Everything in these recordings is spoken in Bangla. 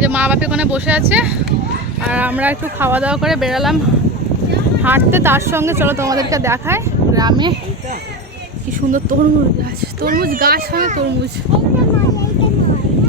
যে মা বাপে ওখানে বসে আছে। আর আমরা একটু খাওয়া দাওয়া করে বেরালাম। হাঁটতে তার সঙ্গে চলো তোমাদেরকে দেখায় গ্রামে। কি সুন্দর তরমুজ গাছ। তরমুজ গাছ হয় তরমুজ।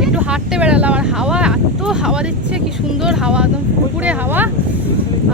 একটু হাঁটতে বেড়ালাম আর হাওয়া এত হাওয়া দিচ্ছে কি সুন্দর হাওয়া একদম পুকুরে হাওয়া।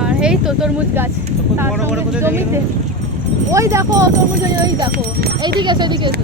আর এই তো তরমুজ গাছ। তার সঙ্গে জমিতে। ওই দেখো তরমুজ ওই- দেখো। এইদিকে এইদিকে এসো।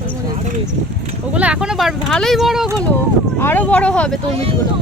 তরমুজ। ওগুলো এখনও বাড়বে ভালোই বড় ওগুলো। আরও বড় হবে তরমুজগুলো।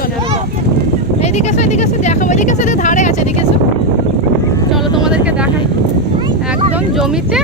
চলো। এইদিকে এসো এইদিকে এসো, দেখাবো। এদিকে এসো ধারে আছে, এদিকে এসো। চলো তোমাদেরকে দেখাই। একদম জমিতে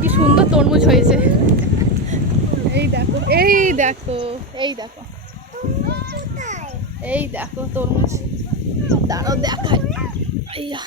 কি সুন্দর তরমুজ হয়েছে। এই দেখো এই দেখো এই দেখো। এই দেখো তরমুজ। দাঁড়াও, দেখাই। এইয়া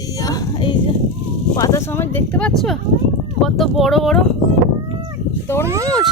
এইয়া এই যে পাতা সময় দেখতে পাচ্ছ? বড় বড়। তরমুজ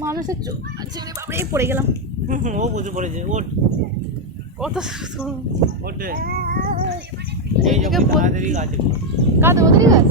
মানুষের চোখ আছে রে বাবা পড়ে গেলাম। ও বুঝে পড়েছে ওট কত তরমুজ এই যখন পো- তাড়াতাড়ি কাদের ওদেরই গাছ?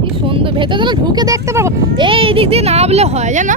কি সুন্দর। ভেতরে তাহলে ঢুকে দেখতে পারব। এই দিক দিয়ে নামলে হয় জানো?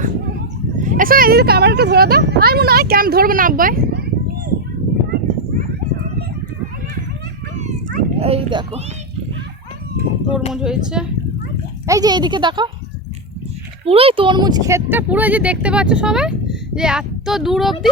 এসো না এদিকে ক্যামেরাটা ধরে দাও। আই মনে হয় ক্যাম ধরবো নামবাই এই দেখো। তরমুজ হয়েছে। এই যে এইদিকে দেখো, পুরোই তরমুজ ক্ষেতটা পুরো এই যে দেখতে পাচ্ছ সবাই, যে এত দূর অবধি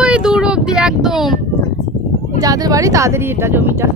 ওই দূর অবধি একদম। যাদের বাড়ি তাদেরই এটা জমিটা।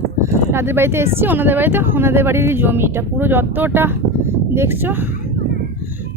যাদের বাড়িতে এসছি, ওনাদের বাড়িতে ওনাদের বাড়িরই জমি এটা পুরো যতটা দেখছ।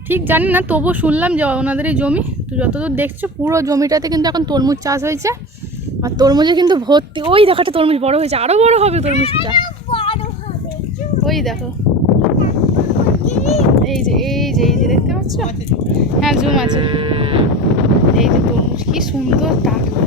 ঠিক জানি না, তবুও শুনলাম যে ওনাদেরই জমি। তো যতদূর দেখছ, পুরো জমিটাতে কিন্তু এখন তরমুজ চাষ হয়েছে। আর তরমুজে কিন্তু ভর্তি, ওই দেখাটা তরমুজ বড় হয়েছে আরও বড় হবে তরমুজটা। ওই দেখো। এই যে এই যে এই যে, দেখতে পাচ্ছ? হ্যাঁ জুম আছে। এই যে তরমুজ, কি সুন্দর টাটকা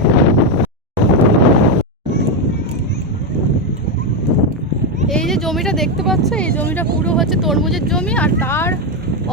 এই যে জমিটা দেখতে পাচ্ছ? এই জমিটা পুরো হচ্ছে তরমুজের জমি আর তার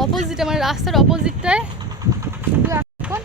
অপোজিটে মানে রাস্তার অপোজিটটায় শুধু এখন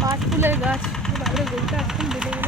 পাট ফুলের গাছ। বাইরে গরুটা এখন বেড়ে গেল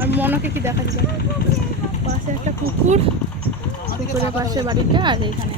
আর মনকে কি দেখা যায় পাশে একটা পুকুর পুকুরের পাশে বাড়িটা আর এখানে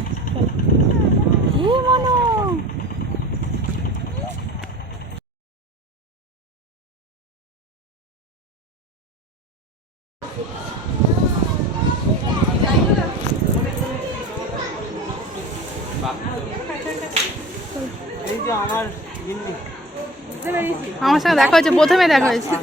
আমার সঙ্গে দেখা হয়েছে প্রথমে দেখা হয়েছে।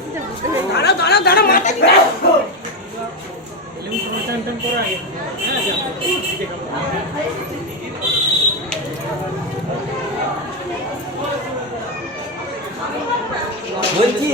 বলছি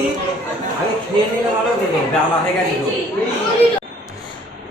আগে খেয়ে নিলে ভালো থেকে ডালা হয়ে গেছে।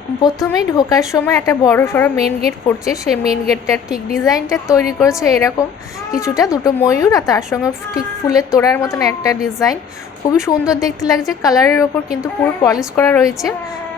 প্রথমেই ঢোকার সময় একটা বড় সড়ো মেন গেট পড়ছে। সেই মেন গেটটার ঠিক ডিজাইনটা তৈরি করেছে এরকম। কিছুটা দুটো ময়ূর আর তার সঙ্গে ঠিক ফুলের তোড়ার মতন একটা ডিজাইন খুবই সুন্দর দেখতে লাগছে। কালারের ওপর কিন্তু পুরো পলিশ করা রয়েছে।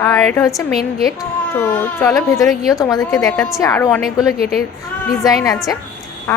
আর এটা হচ্ছে মেন গেট তো চলো ভেতরে গিয়েও তোমাদেরকে দেখাচ্ছি। আরও অনেকগুলো গেটের ডিজাইন আছে।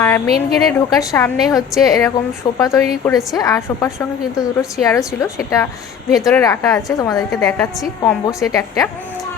আর মেন গেটে ঢোকার সামনে হচ্ছে এরকম সোফা তৈরি করেছে। আর সোফার সঙ্গে কিন্তু দুটো চেয়ারও ছিল। সেটা ভেতরে রাখা আছে। তোমাদেরকে দেখাচ্ছি। কম্বো সেট একটা।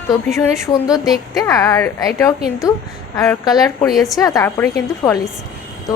তো ভীষণই সুন্দর দেখতে আর এটাও কিন্তু, আর কালার করিয়েছে আর তারপরে কিন্তু পলিশ তো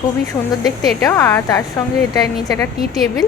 খুবই সুন্দর দেখতে এটাও আর তার সঙ্গে এটা নিচে একটা টি টেবিল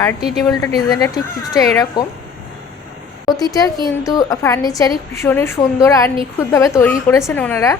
আর টি টেবিলটা ডিজাইনটা ঠিক কিছুটা এরকম। প্রতিটা কিন্তু ফার্নিচারই ভীষণই সুন্দর আর নিখুঁতভাবে তৈরি করেছেন ওনারা।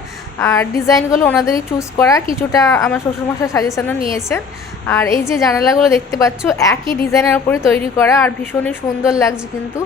আর ডিজাইনগুলো ওনাদেরই চুজ করা, কিছুটা আমার শ্বশুরমশাই সাজেশনও নিয়েছেন। আর এই যে জানালাগুলো দেখতে পাচ্ছ, একই ডিজাইনের ওপরে তৈরি করা আর ভীষণই সুন্দর লাগছে কিন্তু।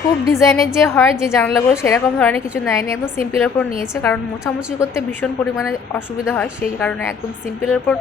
খুব ডিজাইনের যে হয়, যে জানালাগুলো সেরকম ধরনের কিছু নেয়নি, একদম সিম্পলের ওপর নিয়েছে। কারণ মোছামুছি করতে ভীষণ পরিমাণে অসুবিধা হয়, সেই কারণে একদম সিম্পলের ওপর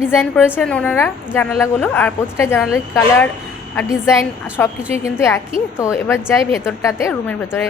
ডিজাইন করেছেন ওনারা জানালাগুলো। আর প্রতিটা জানালার কালার আর ডিজাইন সব কিছুই কিন্তু একই। তো এবার যাই ভেতরটাতে, রুমের ভেতরে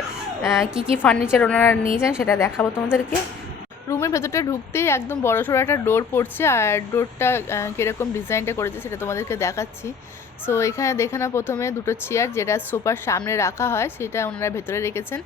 কি কি ফার্নিচার ওনারা নিয়েছেন সেটা দেখাবো তোমাদেরকে। রুমের ভেতরটা ঢুকতেই একদম বড় সড়ো একটা ডোর পড়ছে আর ডোরটা কীরকম ডিজাইনটা করেছে সেটা তোমাদেরকে দেখাচ্ছি। সো এখানে দেখে না প্রথমে দুটো চেয়ার যেটা সোফার সামনে রাখা হয়, সেটা ওনারা ভেতরে রেখেছেন।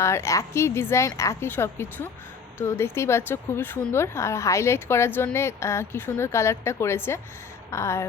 আর একই ডিজাইন একই সব কিছু। তো দেখতেই পাচ্ছ খুবই সুন্দর আর হাইলাইট করার জন্যে কি সুন্দর কালারটা করেছে। আর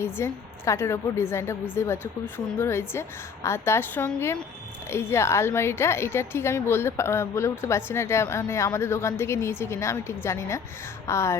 এই যে কাঠের ওপর ডিজাইনটা বুঝতেই পারছ, খুবই সুন্দর হয়েছে। আর তার সঙ্গে এই যে আলমারিটা, এটা ঠিক আমি বলতে বলে উঠতে পারছি না, এটা মানে আমাদের দোকান থেকে নিয়েছে কিনা আমি ঠিক জানি না। আর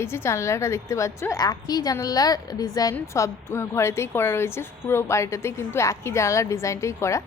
এই যে জানালাটা দেখতে পাচ্ছ, একই জানালার ডিজাইন সব ঘরেতেই করা রয়েছে, পুরো বাড়িটাতেই কিন্তু একই জানালার ডিজাইনটাই করা।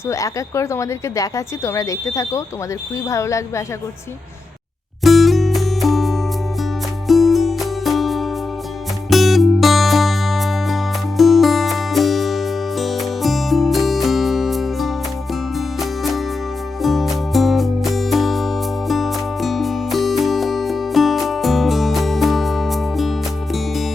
সো এক এক করে তোমাদেরকে দেখাচ্ছি, তোমরা দেখতে থাকো, তোমাদের খুবই ভালো লাগবে, আশা করছি।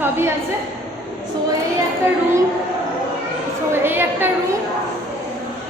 সবই আছে। সো এই একটা রুম সো এই একটা রুম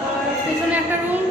আর পেছনে একটা রুম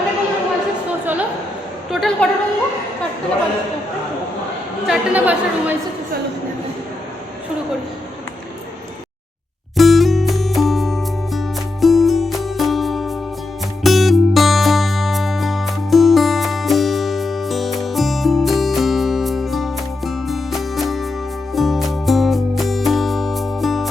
অনেক রুম আছে। সো চলো টোটাল কটা রুম? চারটে না পাঁচটা? চারটে না পাঁচটা রুম আছে, তো চলো, শুরু করি।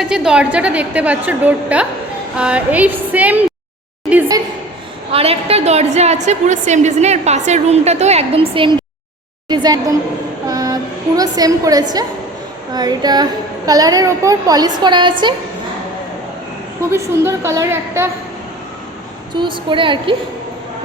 এই যে দরজাটা দেখতে পাচ্ছ, ডোরটা এই সেম ডিজাইন আর একটা দরজা আছে পুরো সেম ডিজাইনের পাশের রুমটাতেও একদম সেম ডিজাইন একদম পুরো সেম করেছে। আর এটা কালারের ওপর পলিশ করা আছে। খুবই সুন্দর কালার একটা চুজ করে আর কি,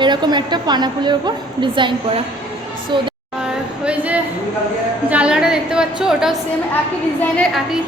এরকম একটা পানা ফুলের ওপর ডিজাইন করা। সো আর ওই যে জানলাটা দেখতে পাচ্ছ, ওটাও সেম একই ডিজাইনের একই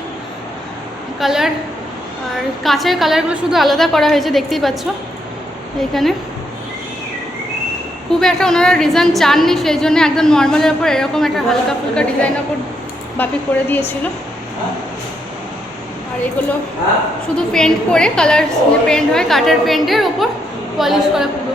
কালার আর কাঁচের কালারগুলো শুধু আলাদা করা হয়েছে, দেখতেই পাচ্ছ। এইখানে। খুব একটা ওনারা ডিজাইন চাননি, সেই জন্য একদম নর্মালের ওপর এরকম একটা হালকা ফুলকা ডিজাইনের ওপর বাপি করে দিয়েছিল। আর এগুলো শুধু পেন্ট করে কালার পেন্ট হয়, কাঠের পেন্টের ওপর পলিশ করা পুরো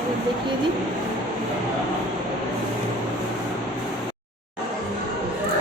এবার দেখিয়ে দিই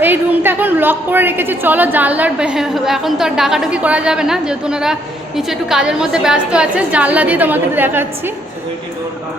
এই রুমটা এখন লক করে রেখেছি। চলো জানলার এখন তো আর ডাকাডুকি করা যাবে না যেহেতু ওনারা নিচে একটু কাজের মধ্যে ব্যস্ত আছে। জানলা দিয়ে তোমাকে দেখাচ্ছি। কাম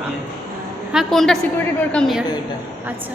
হ্যাঁ কোনটা? সিকিউরিটি ডোর কামিয়ার এটা আচ্ছা।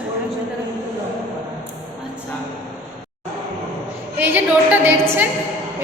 এই যে ডোরটা দেখছেন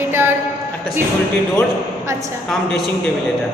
এটার একটা সিকিউরিটি ডোর আচ্ছা। কাম ড্রেসিং টেবিল এটা।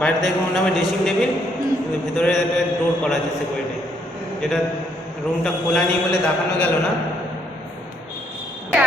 বাইরে থেকে মনে হবে ড্রেসিং টেবিল। ভেতরে একটা ডোর করা আছে সিকিউরিটি এটা রুমটা খোলা নেই বলে দেখানো গেল না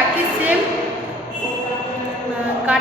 একই সেম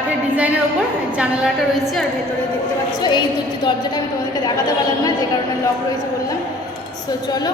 কাঠের ডিজাইনের ওপর জানালাটা রয়েছে আর ভেতরে দেখতে পাচ্ছ এই দুটি দরজাটা আমি তোমাদেরকে দেখাতে পারলাম না যে কারণে লক রয়েছে বললাম। সো চলো।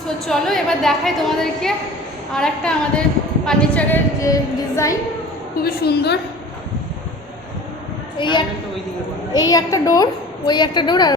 সো চলো এবার দেখাই তোমাদেরকে আর একটা আমাদের ফার্নিচারের যে ডিজাইন খুবই সুন্দর। এই এই একটা ডোর ওই একটা ডোর আর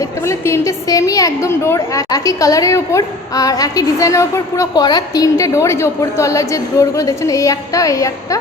দেখতে পেলে তিনটে সেমই একদম ডোর একই কালারের ওপর আর একই ডিজাইনের ওপর পুরো করা তিনটে ডোর যে ওপর তলার যে ডোরগুলো দেখছেন, এই একটা এই একটা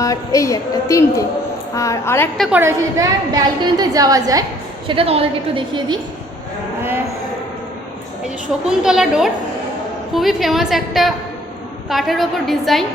আর এই একটা, তিনটে। আর আর একটা করা হয়েছে যেটা ব্যালকনিতে যাওয়া যায়, সেটা তোমাদেরকে একটু দেখিয়ে দিই। এই যে শকুন্তলা ডোর খুবই ফেমাস একটা কাঠের ওপর ডিজাইন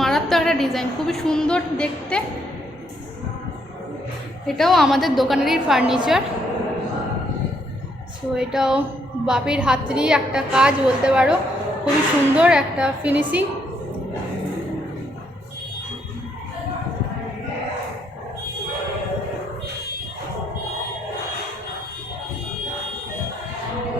মারাত্মক একটা ডিজাইন খুবই সুন্দর দেখতে। এটাও আমাদের দোকানেরই ফার্নিচার সো এটাও বাপির হাতেরই একটা কাজ বলতে পারো। খুবই সুন্দর একটা ফিনিশিং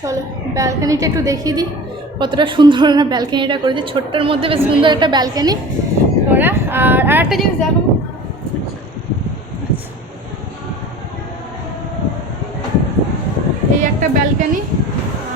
চলো ব্যালকানিটা একটু দেখিয়ে দিই। কতটা সুন্দর না ব্যালকানিটা করেছে ছোট্টর মধ্যে বেশ সুন্দর একটা ব্যালকানি করা। আর আর একটা জিনিস দেখো এই একটা ব্যালকানি,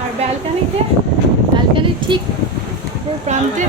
আর ব্যালকানিতে, ব্যালকানির ঠিক প্রান্তে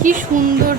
কি সুন্দর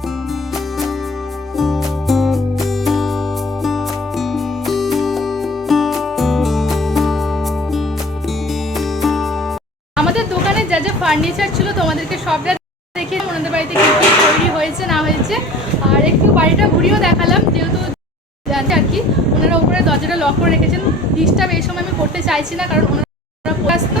কি? ওনারা উপরে দরজাটা লক করে রেখেছেন। ডিস্টার্ব এই সময় আমি করতে চাইছি না, কারণ ওনারা আসতো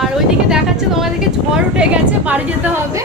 আর ওইদিকে দেখাচ্ছে তোমাদেরকে ঝড় উঠে গেছে, বাড়ি যেতে হবে।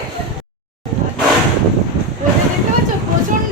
প্রচণ্ড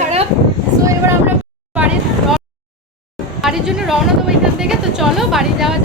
খারাপ। সো এবার আমরা বাড়ির জন্য রওনা থেকে। তো চলো, বাড়ি যাওয়া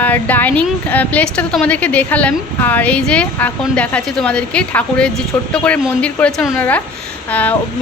আর ডাইনিং প্লেসটা তো তোমাদেরকে দেখালাম। আর এই যে এখন দেখাচ্ছি তোমাদেরকে, ঠাকুরের যে ছোট্ট করে মন্দির করেছেন ওনারা।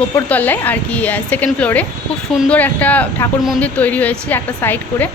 ওপর তলায় আর কি সেকেন্ড ফ্লোরে খুব সুন্দর একটা ঠাকুর মন্দির তৈরি হয়েছে একটা সাইড করে।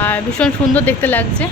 আর ভীষণ সুন্দর দেখতে লাগছে।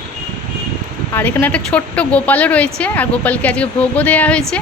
আর এখানে একটা ছোট্ট গোপালও রয়েছে। আর গোপালকে আজকে ভোগও দেওয়া হয়েছে।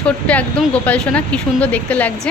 ছোট্ট একদম গোপাল সোনা, কী সুন্দর দেখতে লাগছে।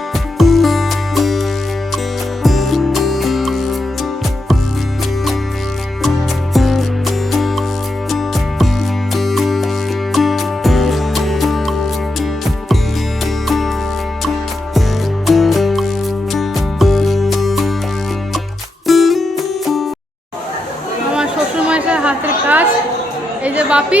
এই যে বাপি,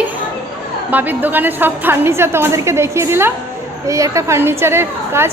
বাপির দোকানে সব ফার্নিচার তোমাদেরকে দেখিয়ে দিলাম। এই একটা ফার্নিচারের কাজ।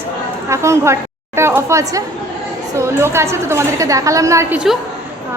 এখন ঘরটা অফ আছে। সো লোক আছে তো তোমাদেরকে দেখালাম না আর কিছু।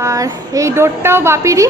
আর এই ডোরটাও বাপিরই।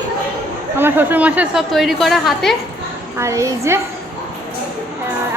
আমার শ্বশুর শ্বশুরমশাই সব তৈরি করা হাতে। আর এই যে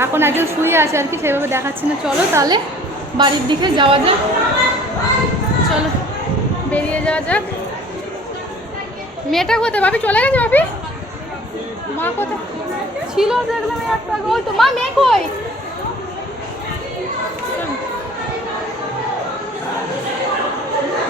এখন একজন শুয়ে আছে আর কি, সেভাবে দেখাচ্ছি না। চলো তাহলে বাড়ির দিকে যাওয়া যাক। চলো, বেরিয়ে যাওয়া যাক। মেয়েটা কোথায়? বাপি চলে গেছে, বাপি? মা কোথায়? ছিল দেখলাম একটু ওই তো। মা, মেয়ে কই?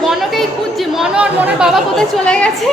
মনকেই খুঁজছি। মন আর মনের বাবা কোথায় চলে গেছে?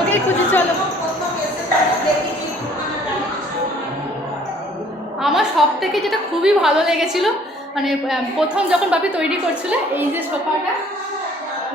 ওকেই খুঁজছি, চলো। আমার সব থেকে যেটা খুবই ভালো লেগেছিল মানে প্রথম যখন বাপি তৈরি করছিল, এই যে সোফাটা,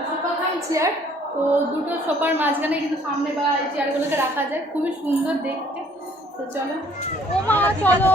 সোফা কাম চেয়ার তো দুটো সোফার মাঝখানে কিন্তু সামনে বা এই চেয়ারগুলোকে রাখা যায়। খুবই সুন্দর দেখতে। তো চলো। ও মা চলো।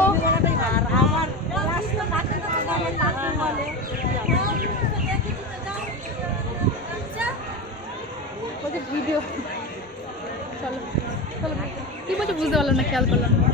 ভিডিও। চলো চলো। কি বলছো বুঝতে পারলাম না খেয়াল করলাম না।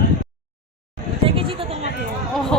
ওহো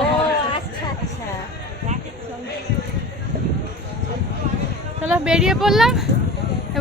চলো বেরিয়ে পড়লাম।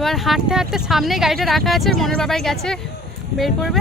এবার হাঁটতে হাঁটতে সামনে গাড়িটা রাখা আছে, মনের বাবাই গেছে, বের করবে।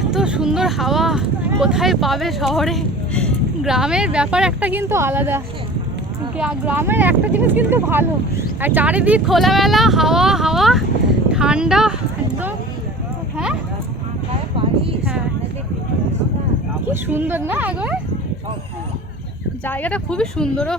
এত সুন্দর হাওয়া, কোথায় পাবে শহরে? গ্রামের ব্যাপার একটা কিন্তু আলাদা। গ্রামের একটা জিনিস কিন্তু ভালো। আর চারিদিক খোলামেলা, হাওয়া হাওয়া, ঠান্ডা, একদম। হ্যাঁ? হ্যাঁ। কি সুন্দর না একবার? জায়গাটা খুবই সুন্দর ও।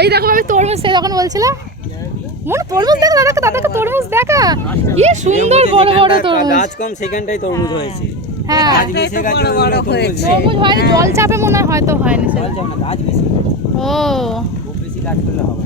এই দেখো আমি তরমুজ সে যখন বলছিলাম মনে তরমুজ দেখা দাদাকে দাদাকে তরমুজ দেখা। কি সুন্দর বড় বড় তরমুজ গাছ কম সেখানটাই তরমুজ হয়েছে। হ্যাঁ। গাছ বেশি গাছ তরমুজ তরমুজ হয়নি জল চাপে মনে হয় হয়তো হয়নি গাছ বেশি। ও। খুব বেশি গাছ করলে হবে।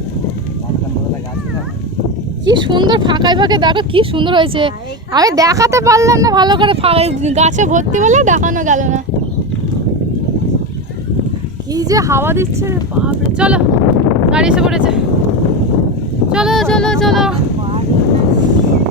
কি সুন্দর ফাঁকায় ফাঁকে দেখো কি সুন্দর হয়েছে। আমি দেখাতে পারলাম না ভালো করে ফাঁকায়। গাছে ভর্তি বলে দেখানো গেল না। কি যে হাওয়া দিচ্ছে রে বাপরে। চলো, গাড়ি এসে পড়েছে। চলো চলো চলো।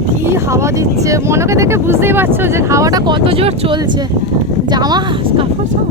কি হাওয়া দিচ্ছে? মনকে দেখে বুঝতেই পারছ যে হাওয়াটা কত জোর চলছে। জামা, কাপড় সব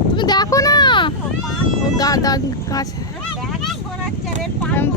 তুমি দেখো না। ও গা দা- গাছ।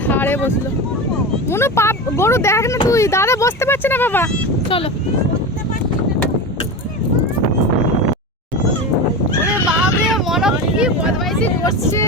ধারে বসল। মনে, পাপ, গরু দেখ না তুই। দাদা, বসতে পারছে না বাবা। চলো ওরে বাপরে মনে কি বদমাইশি করছে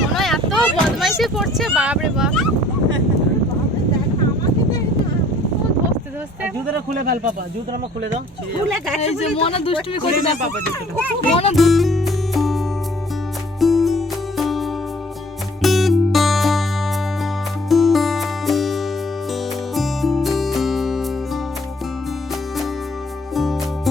মনে এত বদমাইশি করছে বাপরে বাপ ও ধসতে ধসতে জুতোটা পাপা জুতোটা আমার খুলে দাও। খুলে যে মনে দুষ্টুমি করে দাও পাপা জুতোটা মনে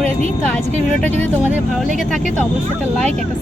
করে দিই। তো আজকের ভিডিওটা যদি তোমাদের ভালো লেগে থাকে, তো অবশ্যই একটা লাইক একটা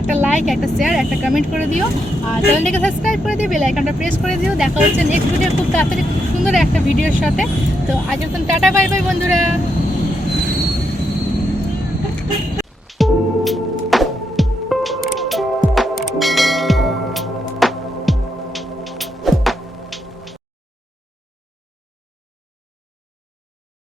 একটা লাইক একটা শেয়ার একটা কমেন্ট করে দিও। আর চ্যানেলটাকে সাবস্ক্রাইব করে দিও বেলাইকনটা প্রেস করে দিও। দেখা হচ্ছে নেক্সট ভিডিও খুব তাড়াতাড়ি খুব সুন্দর একটা ভিডিওর সাথে। তো আজ টাটা বাই বাই বন্ধুরা।